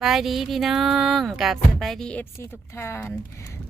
สบายดีพี่น้องกับสบายดีเอฟซีทุกท่าน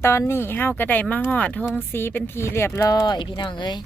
ตอนนี้เฮาก็ได้มาหอดทงสีเป็นทีเรียบร้อยพี่น้องเอ้ย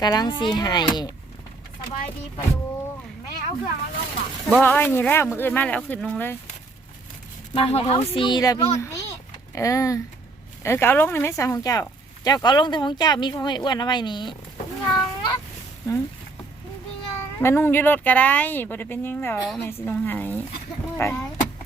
กำลังสีให้สบายดีปะลุงแม่เอาเครื่องมาลงบ่บ่อ้อยนี่แล้วมืออื่นมาแล้วเอาขึ้นลงเลย มาหอดทงสีแล้วรพี่ถน้องนี่เออ เออก็เอาลงในแม่สาวของเจ้า เจ้าก็เอาลงแต่ของเจ้ามีของไอ้อ้วนเอาไว้นี้ยังนะหืมยังมานุ่งอยู่รถก็ได้บ่ได้เป็นหยังดอกแม่สินุ่งใหายไป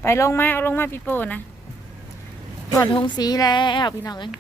ไปลงมาเอาลงมาพี่โป้นะส่วนทงสีแล้วพี่น้องเอ้ย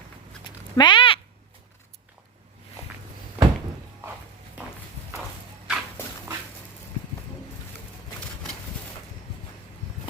แม่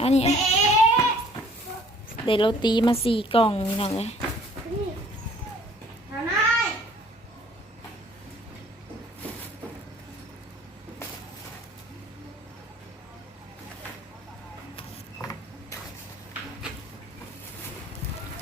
อันนี้เด้โรตีมาสี่กล่องพี่น้องเอ้ย ทนาย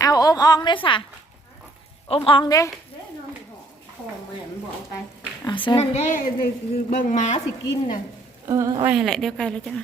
เอา โอมอองเด้อสะโอมอองเด้ของเหมือนบอกไปอ่าใช่นั่นได้คือเบิ่งม้าสิกินน่ะเออเอาไว้ให้แหละเดียวกันแล้วจ้ะ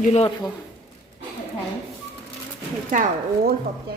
อยู่โรดพอแข็งให้เจ้าโอ้ยขอบใจ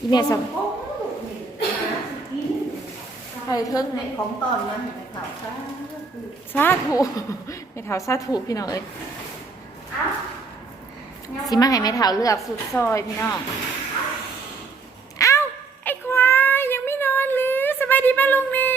อีเมียสับใครเทิงในของตอนนั้นให้ข่าวซะสาธุไม่เท้าสาธุพี่น้องเอ้ย สิมาให้แม่เท้าเลือกสุดซอยพี่น้อง เอ้า ไอ้ควายยังไม่นอนหรือสบายดีป่ะลุงเน่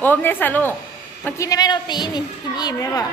โอมเนี่ยสะลูกมากินได้ไหมโรตีนี่ กินอิ่มได้ป่ะ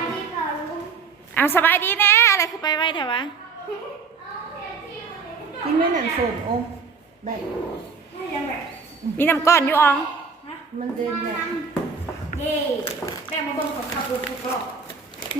เอาสบายดีแน่อะไรคือไปไว้แถววะกินไม่นั่นส่งโอ้ได้มีน้ำก้อนอยู่อองมันเดินเนี่ยเย่แม่มาเบิ่งของขับรถทุกรอบ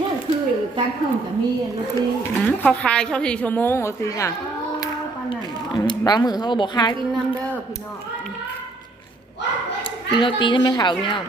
นี่คือการขึ้นกับมีอะไรสิอืมเขาขายเช่าสี่ชั่วโมงโอ้สิจ้ะปานนั้นอืมบางมือเขาก็บอกขายกินน้ำเด้อพี่น้องกินโรตีนี่ไม่เถาพี่น้อง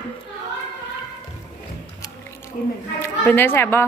กินหนึ่งเป็นได้แสบบ่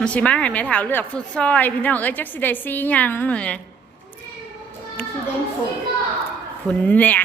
มันสิมาให้แม่เถาเลือกสุดซอย พี่น้องเอ้ยจักสิได้ซีหยังเหมือนมันสิเดินส่งคุณเนี่ย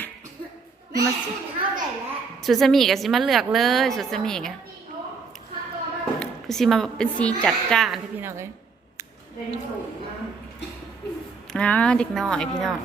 นี่มาเข้าได้แล้วสุดสมีกับสิมาเลือกเลยสุดสมีกะ คือสิมาเป็นสีจัดจ้านที่พี่น้องเอ้ยเดินส่งมาอ่าเด็กน้อยพี่น้อง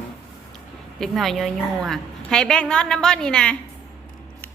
เด็กน้อยยัวยัวๆให้แบ่งนอนน้ำบ่นี่นะ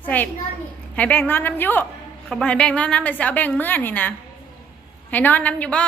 ใส่ให้แบ่งนอนน้ำยุเขาบอกให้แบ่งนอนน้ำเลยสิเอาแบ่งเมื่อนี่นะให้นอนน้ำอยู่บ่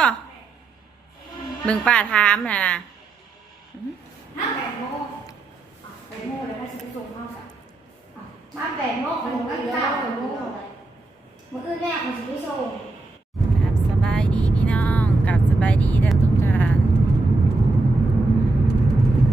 เบิ่งป้าถามนะนะห้าแปดโมงโมงแล้วก็จะไปส่งเฮาสักมาแปดโมงมันเก้าโมงมื้ออื่นแรกมันจะไปส่ง ครับสบายดีพี่น้องกับสบายดีเด้อทุกท่าน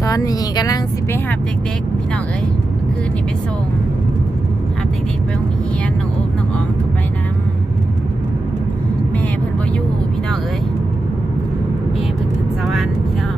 ต อนนี้กำลังสิไปหับเด็กๆ พี่น้องเอ้ยคือคืนนี้ไปส่งหับเด็กๆไปโรงเรียนน้องโอมน้องอองก็ไปน้ำแม่เพิ่นบ่อยู่พี่น้องเอ้ยแม่เพิ่นขึ้นสวรรค์พี่น้อง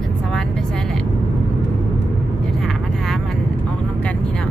ขึ้นสวรรค์ไปใช่แหละ เดี๋ยวถามมาถามมันออกน้ำกันพี่น้อง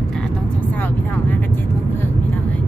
อากาศต้องเศร้าๆพี่น้องห้ากับเจ็ดโมงครึ่งพี่น้องเอ้ย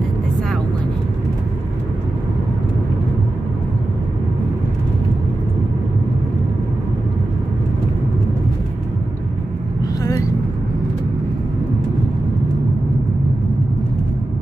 ตื่นแต่เศร้าเหมือนนี่เฮ้ย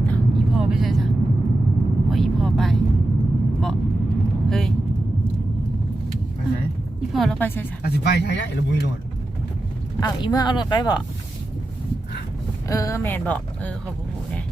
อ้าวอีพอไปใช่จ้ะว่าอีพอไปบอกเฮ้ย ไปไหน อีพอเราไปใช่จ้ะ อาสิไปใช้ได้ระบุยโหลด เอาอีเมื่อเอารถไปบอกเออแมนบอกเออขอบคุณได้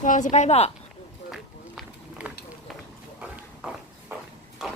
พอจะไปบอก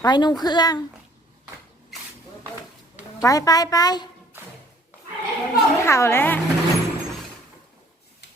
ไปนุ่งเครื่อง ไปไปไปกินข่าวแล้ว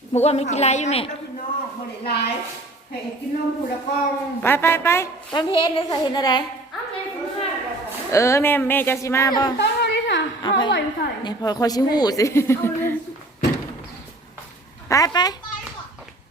หมูอ้วนไม่กินไรอยู่แม่พี่น้องบ่ได้หลายให้กินนมผู้ละกล่องไปไปไปตอนเพลนเลยสะเห็นอะไรอ้าวแม่คุณค่ะเออแม่แม่จะชิมาบ่ต้องเอาดิค่ะเอาไปเอาไว้ใส่เนี่ยพอคอยชิหูสิไปไป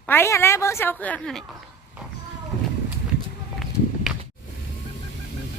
ไปฮะแล้วเบิ้งเช้าเครื่องให้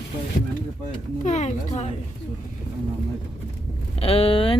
ไปนั้นก็ไปนู่นแล้วสุดเอาน้ำมา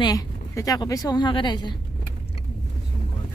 นี่เดี๋ยเจ้าก็ไปส่งเฮาก็ได้จ้ะส่งก่อน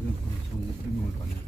เรื่องของส่งอนหมดก่อนนะ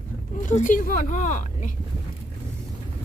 ทุกทิ้งหอนหอนนี่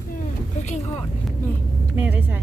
อืมทุกทิ้งหอนนี่แม่ไปใส่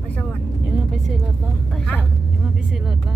ไปสวรรค์เดี๋ยวเราไปซื้อรถบ่ไปสวรรค์เดี๋ยวมาไปซื้อรถบ่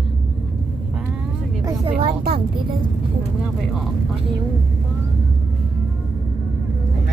ป้าเดี๋ยวไปสวอรอรค์ต่างที่เดิมเดี๋ยเมื่อไปออกตอนนิ้ว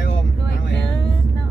โอม ด้วย ทางไหน เกินเนาะ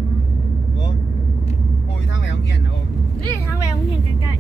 โอมโอ้ยทางไหนของเฮียนนะโอม นี่ทางแหวงเห็นใกล้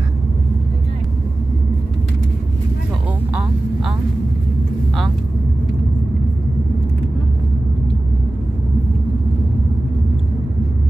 ฮะ ๆใกล้ โถอ๋องอ๋องอ๋อง ๆ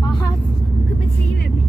ป้าคือเป็นสีแบบนี้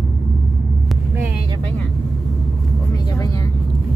แม่จะไปหยังโอ้แม่จะไปหยัง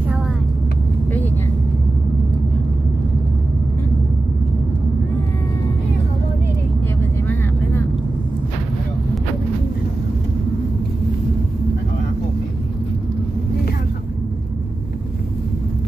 สวรรค์ ไปเห็นหยัง นี่เขาบอกนี่นี่ เดี๋ยวเพิ่นสิมาหาเลยเนาะ ไปเอาหาโคกนี่ นี่ทางเขา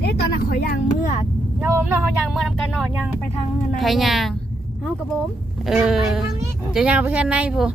เอ๊ะตอนนั้น ขอยางเมื่อน้องน้องเขายางเมื่อนำกันนอนยางไปทางเงินในไผยาง เฮากระโบมเออ จะยางไปเพื่อนในผู้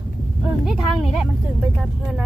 เออที่ทางนี้แหละมันถึงไปกับเงินใน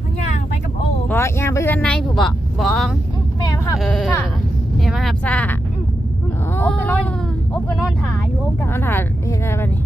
เขายางไปกับโอมบ่ยางไปเพื่อนในผู้บ่บ่อองอืมแม่ครับเออ ค่ะแม่มาหับซ่าอืมโอมก็นอนโอมก็นอนถ่ายอยู่โอมกับนอนถ่ายเฮ็ดอะไรบัดนี้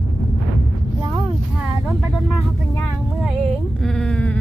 แล้วถ่ายโดนไปโดนมาเขาเป็นยางเมื่อเอง อื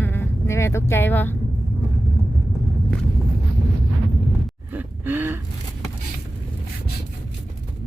มนี่แม่ตกใจบ่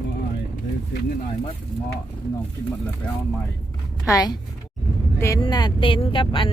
บ่อายได้เสียเงิน อายมัดหมอน้องกินหมดแล้วไปเอาอันใหม่ไผเต็นท์น่ะเต็นท์กับอัน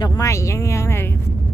ดอกไม้ยังยังไง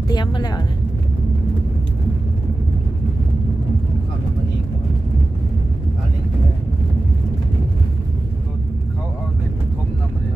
เตรียมมาแล้วนะเข้ามาเองก่อนเอาลิงก์ไปรถเขาเอาเด็กทมนำมาเนี่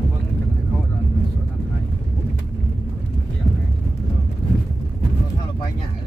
ย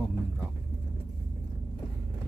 ดินกองหนึงดอก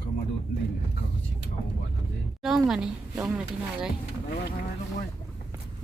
เขามาดูดดินเขาก็สิเขาบ่ทำเด้ลงมานี่ลงเลยพี่น้องเลยไปไว้ไปไว้ลงไว้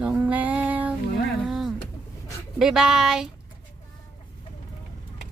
ลงแล้วพี่น้ลงแล้วองบ๊ายบาย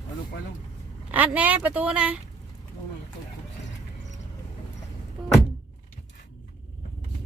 ไปลงไปลงอัดแน่ประตูนะลงมาตก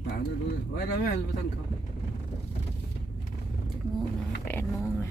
หาดูดูไว้แล้วแม่ไปตั้งเขา โมงแล้วแปดโมงเลย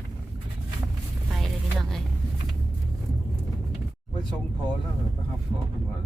ไปเลยพี่น้องเลย ไป ส่งพอแล้วไปหับพอผมว่า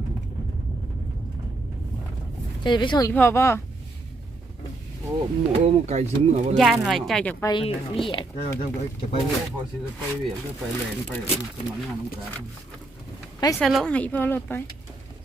จะไปส่งอีพ่อบ่โอ้โอ้มันไก่ชิมเหรอย่านไว้เจ้าอยากไปเวียดเราจะไปจะไปเวียดพอสิไปเวียดหรือไปแหลนไปสมัครงานน้องกาไปสลงให้อีพ่อรถไป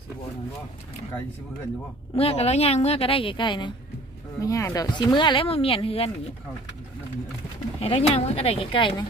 สิบ่นั่นว่าไก่สิบ่เฮือนอยู่บ่เมื่อก็แล้วย่างเมื่อก็ได้ใกล้ๆนะไม่ย่างดอกสิเมื่อแล้วมาเมียนเฮือนอีกเข้านั่นนี่ให้แล้วย่างเมื่อก็ได้ใกล้ๆนะ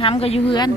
ทำก็อยู่เฮือน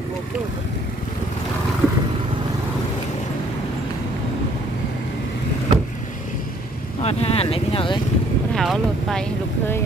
พอทหารเลยพี่น้องเอ้ยพอเถาเอารถไปลูกเคย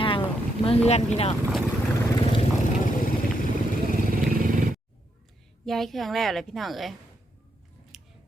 ย่างเมื่อเฮือนพี่น้องย้ายเครื่องแล้วเลยพี่น้องเอ้ย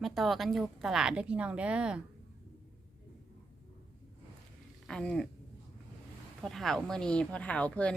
มาต่อกันอยู่ตลาดด้อพี่น้องเด้ออันพอเถาเมื่อนี้พอเถาเพิ่น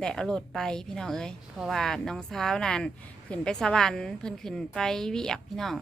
ได้เอารถไปพี่น้องเอ้ยเพราะว่าน้องสาวนั่นขึ้นไปสวรรค์เพิ่นขึ้นไปเวียกพี่น้อง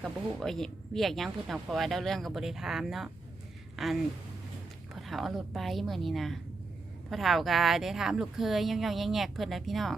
กับบุว่าเวียกยังเพิ่นเอาเพราะว่าเดาเรื่องกับบริธามเนาะอันพอเถาเอารถไปเมื่อนี้นะพอเถาก็ได้ถามลูกเคยย่องๆแยกๆเพิ่อนนะพี่น้อง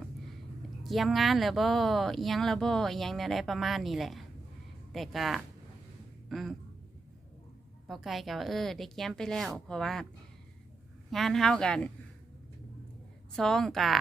เกี่ยมงานแล้วบ่อิหยังแล้วบ่อิหยังเนี่ยได้ประมาณนี้แหละ แต่ก็อืมพอไกลก็ว่าเออ ได้เกี่ยมไปแล้ว เพราะว่า งานเฮากันซองกะ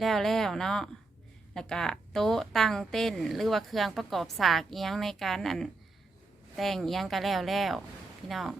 แล้วแล้วเนาะแล้วก็โต๊ะตั้งเต้นหรือว่าเครื่องประกอบสากอิหยังในการอัน แต่งยังก็แล้วแล้วพี่น้อง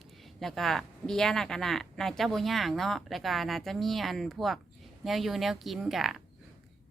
แล้วก็เบียร์น่ะกันน่ะน่าจะบ่ยากเนาะแล้วก็น่าจะมีอันพวกแนวอยู่แนวกินกะ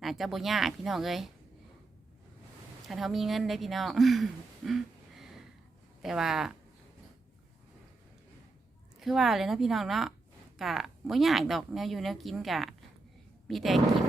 น่าจะบ่ยากพี่น้องเอ้ยถ้าเขามีเงินได้พี่น้อง แต่ว่า คือว่าเลยนะพี่น้องเนาะกะบ่ยากดอกแนวอยู่แนวกินกะ มีแต่กิน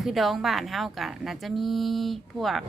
คือดองบ้านเฮากะน่าจะมีพวก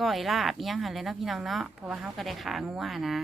ก้อยลาบยังหันเลยเนาะพี่น้องเนาะเพราะว่าเฮาก็ได้ขางัวนะ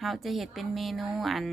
เฮาจะเห็ดเป็นเมนูอัน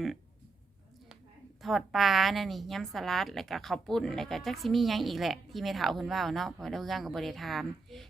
ทอดปลาเนี่ยนี่ยำสลัด แล้วก็ข้าวปุ้น แล้วก็จักซิมีหยังอีกแหละ ที่เมถาเพิ่นว้าเนาะเพราะเราเรื่องกับบริถาม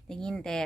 ได้ยินแต่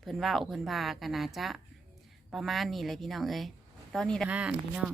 เพิ่นว้าเพิ่นบากันนาจะประมาณนี้เลยพี่น้องเอ้ยตอนนี้ห้านพี่น้อง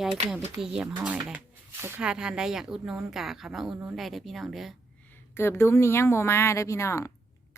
ยายเครื่องไปตีเยี่ยมห้อยเลยลูกค้าทานได้อยากอุดหนุนกะขามาอุดหนุนได้เด้อพี่น้องเด้อเกือบดุ้มนี่ยังโบมาเด้อพี่น้อง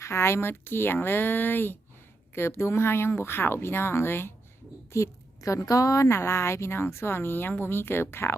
ขายเมดเกี่ยงเลย เกือบดุมเฮายังบ่เข่าพี่น้องเอ้ยทิศก่อนก็หนาลายพี่น้องช่วงนี้ยังบ่มีเกือบเข่า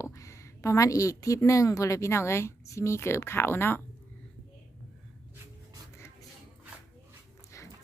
ประมาณอีกทิศหนึ่งพนเลยพี่น้องเอ้ยสิมีเกือบเข่าเนาะ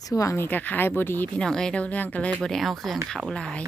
ช่วงนี้ก็ขายบดีพี่น้องเอ้ยเล่าเรื่องก็เลยบด้เอาเครื่องเขาหลาย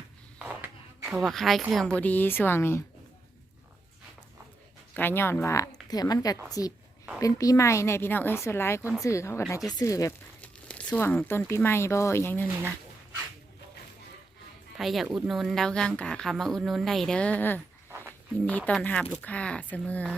เพราะว่าขายเครื่องบดีช่วงนี้กาย้อนว่าเถื่อมันกับจีบเป็นปีใหม่ในยพี่น้องเอ้ยส่วนหลายคนซื้อเขาก็น่าจะซื้อแบบ ช่วงต้นปีใหม่บ่อย่างนี้นะใครอยากอุดหนุนดาวเรื่องกะขามาอุดหนุนได้เด้อยินดีตอนหาบลูกค้าเสมอ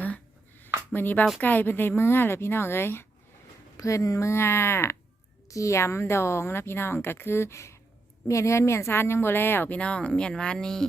เมื่อนี้เบาไก่เพิ่นได้เมื่อแหละพี่น้องเอ้ยเพิ่นเมื่อเกียมดองนะพี่น้องก็คือ เมียนเฮือนเมียนซานยังบ่แล้วพี่น้องเมียนวานนี่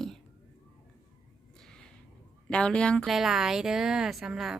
ดาวเรื่องหลายๆเด้อสำหรับ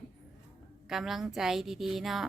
กำลังใจดีๆเนาะ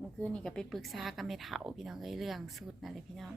เมื่อคืนนี่ก็ไปปรึกษากับแม่เฒ่าพี่น้องเอ้ยเรื่องสุดนั่นเลยพี่น้อง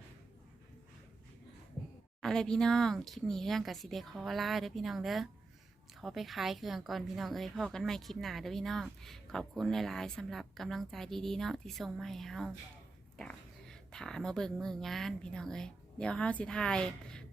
อาเลยพี่น้องคลิปนี้เรื่องกับสิเดคอล่าเด้อพี่น้องเด้อขอไปขายเครื่องก่อนพี่น้องเอ้ยพอกันใหม่คลิปหน้าเด้อพี่น้องขอบคุณหลายๆสำหรับกำลังใจดีๆเนาะที่ส่งมาให้เฮากะถามมาเบิ่งมืองานพี่น้องเอ้ยเดี๋ยวเฮาสิถ่าย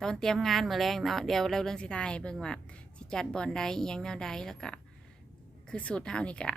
ตอนเตรียมงานมื้อแรงเนาะเดี๋ยวเราเรื่องสิถ่ายเบิ่งว่าสิจัดบอลใดยังแนวใดแล้วก็คือสูตรเฮานี่กะ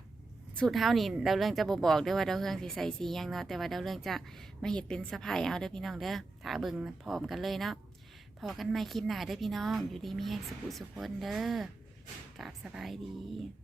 สูตรเฮานี้ดาวเรื่องจะบ่บอกเด้อว่าดาวเรื่องสีใสสียังเนาะแต่ว่าดาวเรื่องจะมาเห็ดเป็นสะพายเอาเด้อพี่น้องเด้อถาเบิงพร้อมกันเลยเนาะพอกันไม่คลิปหนาเด้อพี่น้อง อยู่ดีมีแห่งสุขสุขคนเด้อกราบสบายดี